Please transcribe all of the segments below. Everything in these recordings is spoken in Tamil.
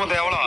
சேர்த்து மொத்தம் எவ்வளோ?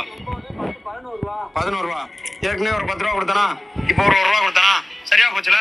பதினோரு ரூபா ஏற்கனவே ஒரு பத்து ரூபா கொடுத்தானா? இப்போ ஒரு ஒரு ரூபா கொடுத்தானா? சரியா போச்சுல?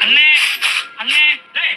அண்ணே அண்ணே டேய்.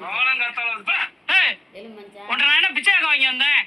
காலம் காத்தால வந்து. டேய். பிச்சை வாங்கி வந்தேன்?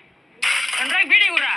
ரெண்டு ரூபாய்க்கு பீடி விடுறா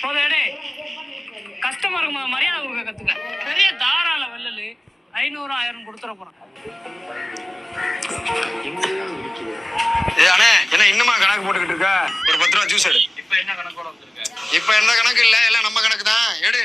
போதும் எடு கஸ்டமருக்கு ம- மரியாதை கொடுக்க கத்துக்க. ஐநூறு ஆயிரம் கொடுத்துட போறான் அண்ணே என்ன இன்னுமா கணக்கு போட்டுக்கிட்டு இருக்க? ஒரு பத்து ரூபா ஜூஸ் எடு. இப்ப என்ன கணக்கோட வந்திருக்க? இப்போ எந்த கணக்கு இல்ல? எல்லாம் நம்ம கணக்கு தான். எடு.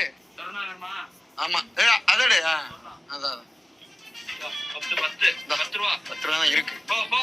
ஆமா. ஏ அதை எடு ஆ, அதான் அதான். பத்து பத்து பத்து ரூபா. பத்து ரூபா தான் இருக்கு. போ போ.